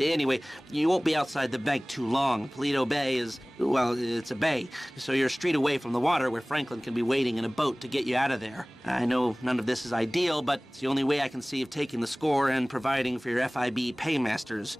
Anyway, you won't be outside the bank too long. Paleto Bay is, well, it's a bay, so you're a street away from the water where Franklin can be waiting in a boat to get you out of there. I know none of this is ideal, but it's the only way I can see of taking the score and providing for your FIB paymasters.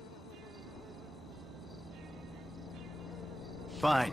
Fine.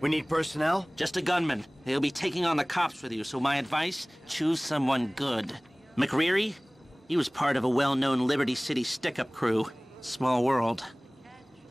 We need personnel? Just a gunman. He'll be taking on the cops with you, so my advice, choose someone good. McReary? He was part of a well-known Liberty City stick-up crew. Small world.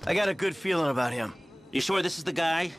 I got a good feeling about him. You sure this is the guy?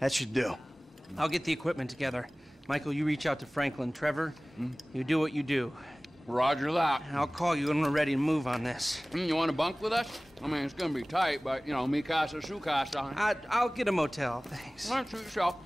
That should do. I'll get the equipment together. Michael, you reach out to Franklin. Trevor, you do what you do. Roger that. I'll call you when we're ready to move on this. Mm, You want to bunk with us? I mean, it's gonna be tight, but, you know, mi casa, su casa. I, I'll get a motel, thanks. Come on, suit yourself.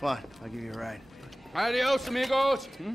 Fine, I'll give you a ride. Adios, amigos. Hmm?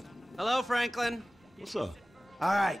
Hello, Franklin. What's up? All right.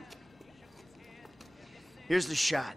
Here's the shot.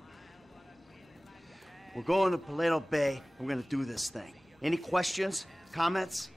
We're going to Paleto Bay. We're gonna do this thing. Any questions? Comments?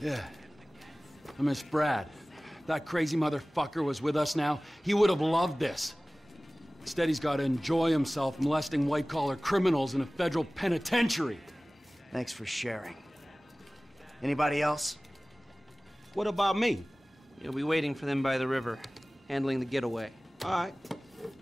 Yeah. I miss Brad. That crazy motherfucker was with us now. He would have loved this. Instead, he's got to enjoy himself molesting white-collar criminals in a federal penitentiary. Thanks for sharing. Anybody else? What about me? You'll be waiting for them by the river, handling the getaway. All right.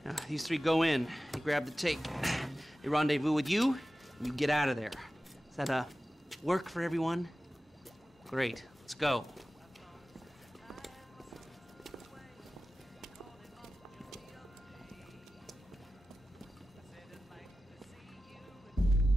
Now, these three go in, you grab the tape. They rendezvous with you, and you get out of there. Is that, uh, work for everyone? Great, let's go.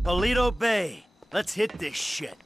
Paleto Bay. Let's hit this shit.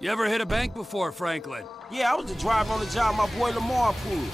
You ever hit a bank before, Franklin? Yeah, I was the driver on the job my boy Lamar pulled.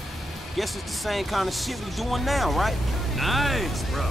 Guess it's the same kind of shit we're doing now, right? Nice, bro.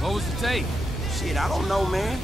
What was the tape? Shit, I don't know, man.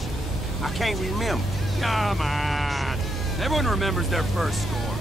I can't remember. Come on. Everyone remembers their first score.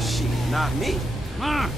Shit, not me. Huh?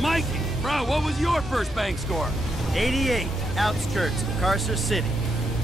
Mikey, bro, what was your first bank score? 88, outskirts of Carcer City.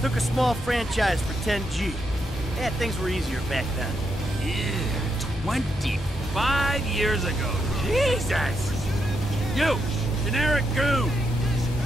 Took a small franchise for 10G. Yeah, things were easier back then. Yeah, 25 years ago. Jesus! You, generic goon.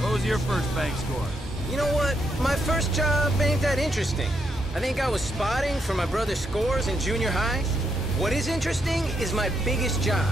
What was your first bank score? You know what? My first job ain't that interesting. I think I was spotting for my brother's scores in junior high. What is interesting is my biggest job.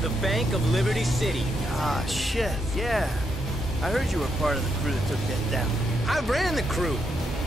The Bank of Liberty City. Ah, shit, yeah. I heard you were part of the crew that took that down. I ran the crew.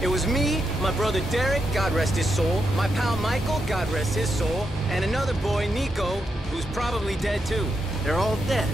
It was me, my brother Derrick, God rest his soul, my pal Michael, God rest his soul, and another boy, Nico, who's probably dead too. They're all dead.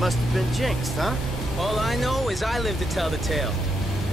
Must have been jinxed, huh? All I know is I live to tell the tale.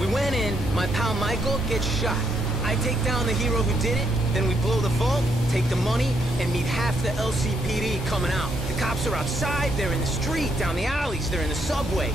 We went in, my pal Michael gets shot. I take down the hero who did it, then we blow the vault, take the money, and meet half the LCPD coming out. The cops are outside, they're in the street, down the alleys, they're in the subway.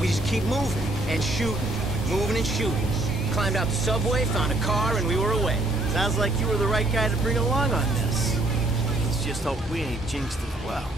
We just keep moving and shooting, moving and shooting. Climbed out the subway, found a car, and we were away. Sounds like you were the right guy to bring along on this. Let's just hope we ain't jinxed as well.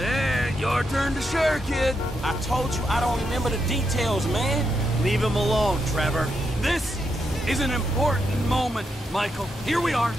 And your turn to share, kid. I told you I don't remember the details, man. Leave him alone, Trevor. This is an important moment, Michael. Here we are,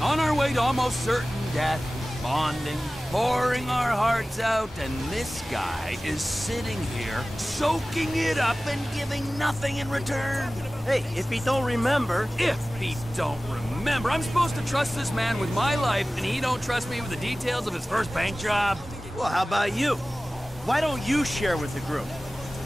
on our way to almost certain death, bonding, pouring our hearts out, and this guy is sitting here, soaking it up and giving nothing in return. Hey, if he don't remember, If he don't remember, I'm supposed to trust this man with my life, and he don't trust me with the details of his first bank job. well, how about you? Why don't you share with the group?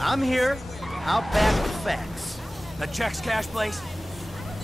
I'm here. I'll back the facts. The checks cash place.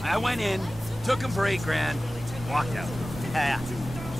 I went in, took him for eight grand, walked out. Yeah.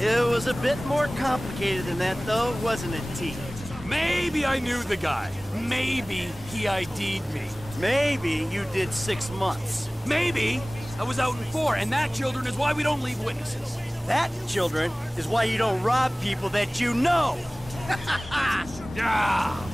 It was a bit more complicated than that, though, wasn't it, T? Maybe I knew the guy. Maybe he ID'd me. Maybe you did six months. Maybe I was out in four, and that, children, is why we don't leave witnesses. That, children, is why you don't rob people that you know. Ah!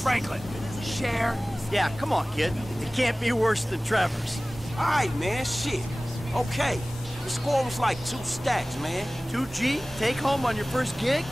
Franklin, share. Yeah, come on, kid. It can't be worse than Trevor's. All right, man, shit. Okay, the score was like two stacks, man. 2G, take home on your first gig?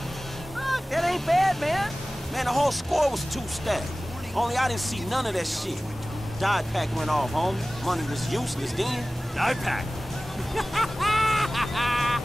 Ah, that ain't bad, man. Man, the whole score was two stacks. Only I didn't see none of that shit. Dye pack went off, homie. Money was useless then. Dye pack.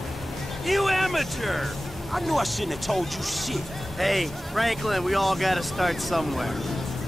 you amateur! I knew I shouldn't have told you shit. Hey, Franklin, we all gotta start somewhere.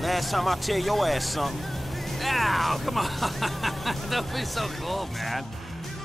Last time I tell your ass something. Ow, come on. Don't be so cool, man.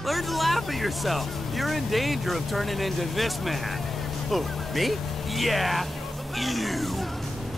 Learn to laugh at yourself. You're in danger of turning into this man. Who, me? Yeah, you.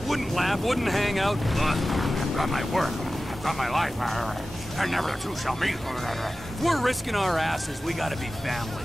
Wouldn't laugh, wouldn't hang out. Uh, I've got my work. I've got my life. Uh, and never the two shall meet. If we're risking our asses, we gotta be family.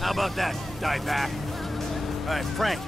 How about that, dieback? All right, Frank,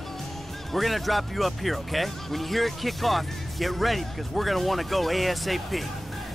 we're gonna drop you up here, okay? When you hear it kick off, get ready because we're gonna want to go ASAP.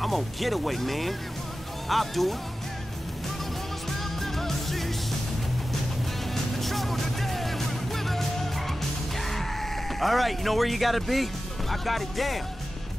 I'm on getaway, man. I'll do it. All right, you know where you gotta be? I got it down.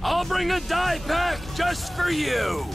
I'll bring a dye pack just for you.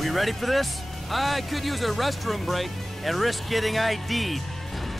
We ready for this? I could use a restroom break. And risk getting ID'd.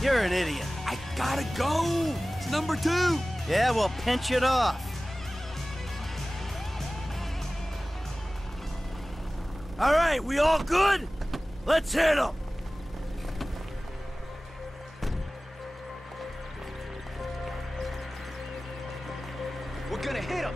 You're an idiot. I gotta go. It's number two. Yeah, well, pinch it off. All right, we all good? Let's hit 'em. We're gonna hit him.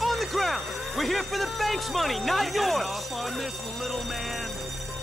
On the ground. We're here for the bank's money, not yours. Off on this little man.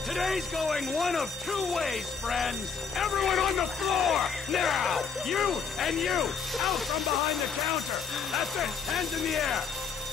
Today's going one of two ways, friends. Everyone on the floor! Now! You and you! Out from behind the counter! That's it! Hands in the air!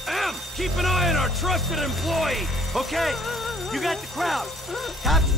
Em, keep an eye on our trusted employee! Okay, you got the crowd. Cops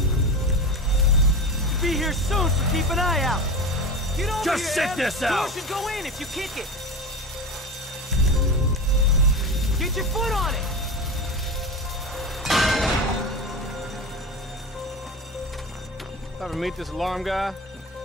be here soon, so keep an eye out. Get over Just here, sit Em. this Door out. should go in if you kick it. Get your foot on it. Ever meet this alarm guy?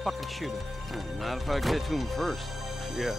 Fucking shoot him. Hmm, not if I get to him first. Yeah.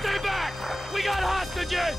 Stay back! We got hostages!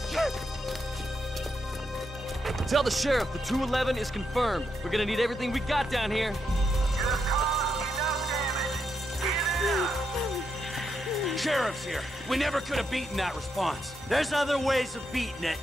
Tell the sheriff the 211 is confirmed. We're gonna need everything we got down here. Sheriff's here. We never could have beaten that response. There's other ways of beating it.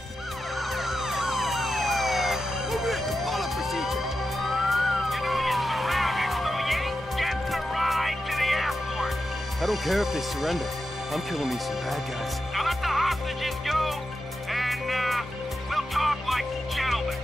I don't care if they surrender. I'm killing these some bad guys. Now let the hostages go, and uh, we'll talk like gentlemen.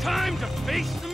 Time to face the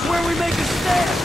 here's where we make a stand!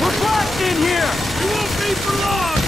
We're blocked in here! You won't be for long!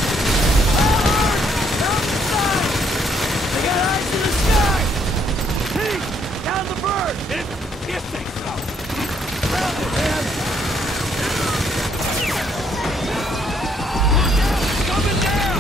They got eyes to the sky! Pete! Down the bird! If, if they so! Ground it, man! Coming down!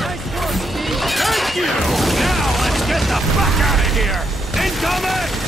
Nice work, Steve! Thank you! Now let's get the fuck out of here! Incoming!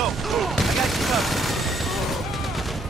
Let's go. I got you covered.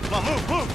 Come on, move, move.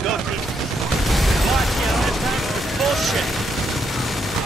Go, team. Come on, kid. I time for this bullshit.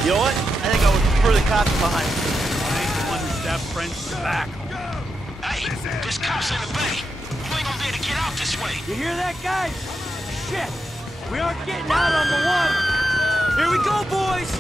You know what? I think I would prefer the cops behind me. I ain't the one who stabbed French's back. Hey, there's cops in the bay. You ain't gonna be able to get out this way. You hear that, guys? Shit! We aren't getting out on the one! Here we go, boys!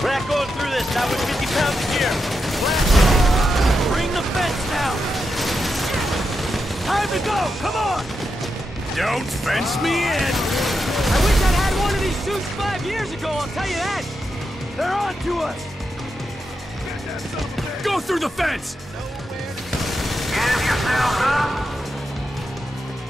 We're not going through this, not with 50 pounds of gear. Bring the fence down! Time to go! Come on! Don't fence me in! I wish I'd had one of these suits five years ago, I'll tell you that! They're on to us! Go through the fence! Give yourself up!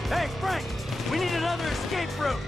Hey, Frank! We need another escape route!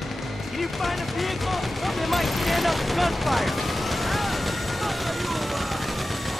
Can you find a vehicle? Something might stand up to gunfire!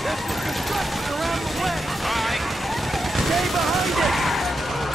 There's some construction around the way! Alright. Stay behind it!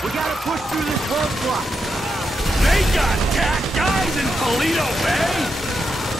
We gotta push through this roadblock! They got cat guys in Paleto Bay?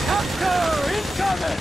Tucker! Incoming!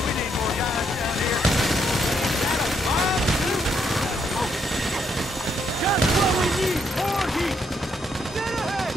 We need more guys down here. Oh, Just what we need! More heat! Ahead!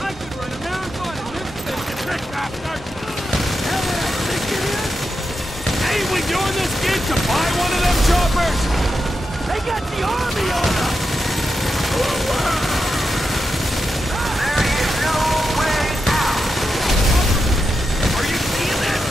I could run a marathon in this thing! Bastard! Hell, I think it is! Ain't we doing this gig to buy one of them choppers? They got the army on us! There is no way out! Are you seeing this?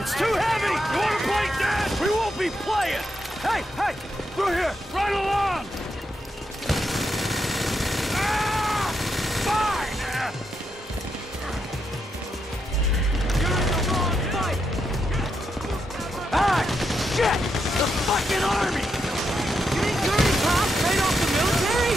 It's too heavy! You wanna play dead? We won't be playing! Hey, hey! Through here! Right along! Army! You think you're any cop straight off the military?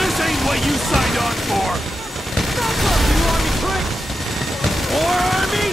This ain't what you signed on for! Stop up, you army prick! War army?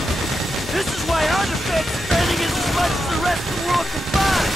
This is why our defense spending is as much as the rest of the world combined!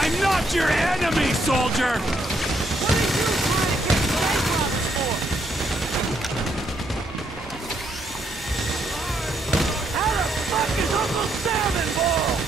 I'm not your enemy, soldier! What are you trying to get bank robbers for? How the fuck is Uncle Sam involved?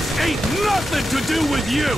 This ain't nothing to do with you!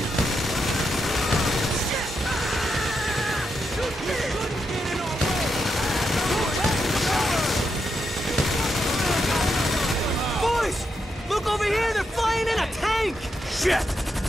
Boys! Look over here, they're flying in a tank! Shit!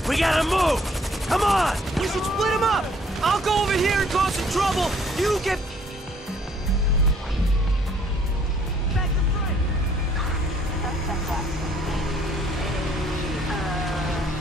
We gotta move! Come on! We should split them up! I'll go over here and cause some trouble. You get...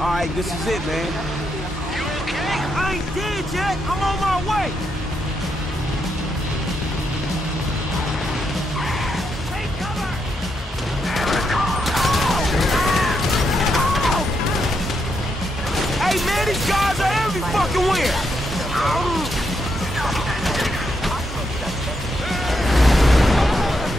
Alright, this is it, man. You okay? I ain't dead yet! I'm on my way!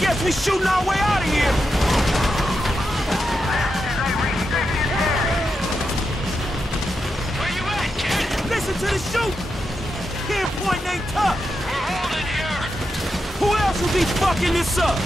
Guess we shooting our way out of here! Where you at, kid? Listen to the shoot! Pinpoint ain't tough! We're holding here! Who else will be fucking this up?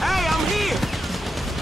Hey, I'm here!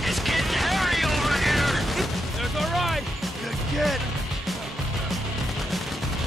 It's getting hairy over here! That's alright! Good kid.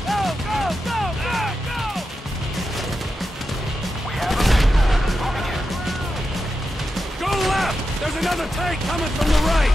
Go, go, go, go, go! There's another tank coming from the right!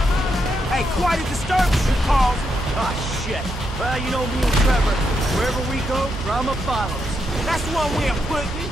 Hey, quite a disturbance, you calls. Ah, shit. Well, you know me and Trevor. Wherever we go, drama follows. That's one way of putting it.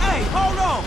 Hey, hold on.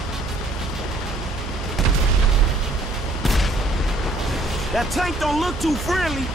That tank don't look too friendly.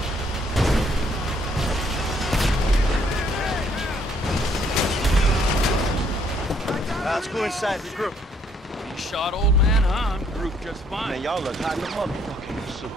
Let's go inside the group. You shot old man, huh? I'm grouped just fine. Man, y'all look hot in the motherfucker in the suits.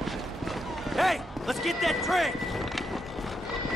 Hey, let's get that train.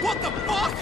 What the fuck?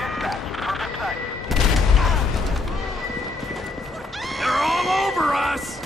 They're all over us!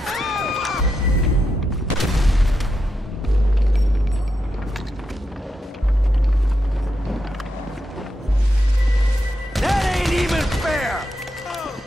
That ain't even fair.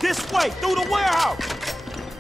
This way, through the warehouse.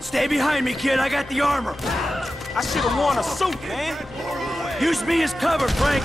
Stay behind me, kid. I got the armor. I should have worn a suit, man. Use me as cover, Frank.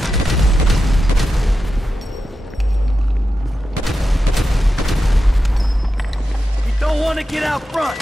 You don't want to get out front.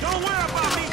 Don't worry about me.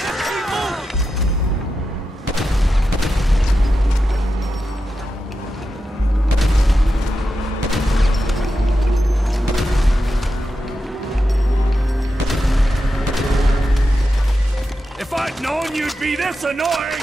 Known you'd be this annoying!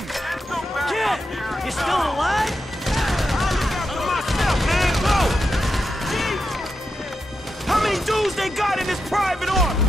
Kid, you still alive? myself, man. Go! How many dudes they got in this private army?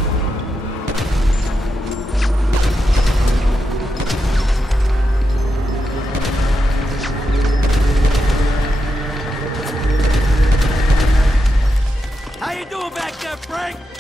How you doing back there, Frank?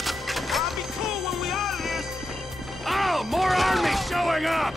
Showing up!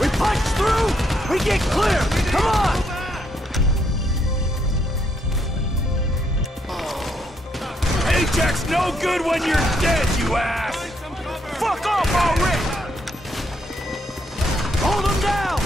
We punch through! We get clear! Come on! Paycheck's no good when you're dead, you ass! Fuck off already! Hold them down!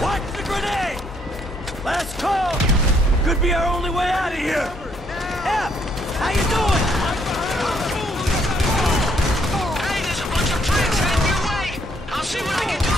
Watch the grenade! Last call! Could be our only way out of here! F! How you doing? Hey, there's a bunch of tricks heading your way. I'll see what I can do.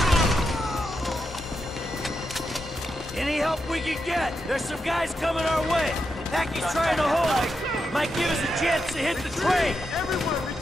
Any help we can get! There's some guys coming our way! Packie's trying to hold us! Might give us a chance to hit the train!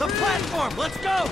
The platform! Let's go!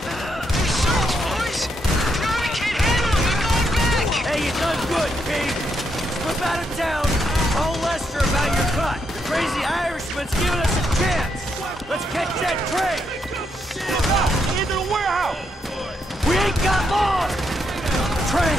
These suits, boys. The can't handle them. They're going back. Hey, you done good, Pete! Slip out of town! Call Lester about your cut! The crazy Irishman's giving us a chance! Let's catch that train! Into the warehouse! We ain't got long! Train!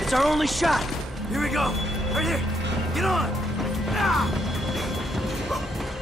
It's our only shot! Here we go! Right here! Get on! Ah!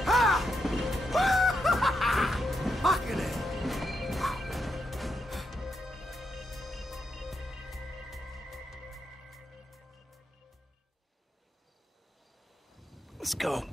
Ah! Fucking it! Let's go.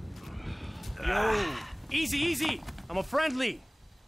Easy, easy. I'm a friendly.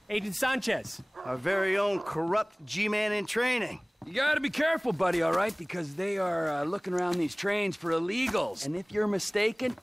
Agent Sanchez. Our very own corrupt G-man in training. You gotta be careful, buddy, all right? Because they are uh, looking around these trains for illegals. And if you're mistaken,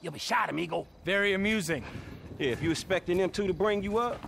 you'll be shot, amigo. Very amusing. Yeah, if you expecting them two to bring you up,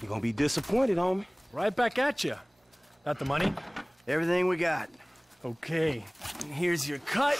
you're gonna be disappointed, homie. Right back at you. Got the money? Everything we got. Okay. Here's your cut.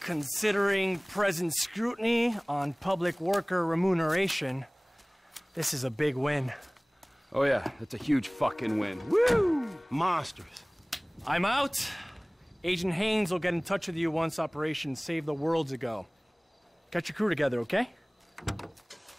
Considering present scrutiny on public worker remuneration, this is a big win. Oh, yeah, that's a huge fucking win. Woo! Monsters. I'm out. Agent Haines will get in touch with you once Operation Save the World's ago. Get your crew together, okay?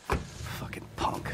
Fucking punk.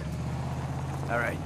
All right.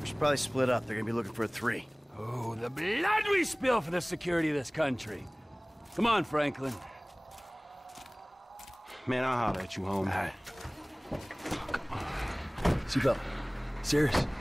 We should probably split up. They're gonna be looking for a three. Oh, the blood we spill for the security of this country. Come on, Franklin. Man, I'll holler at you, homie. Seatbelt. Serious.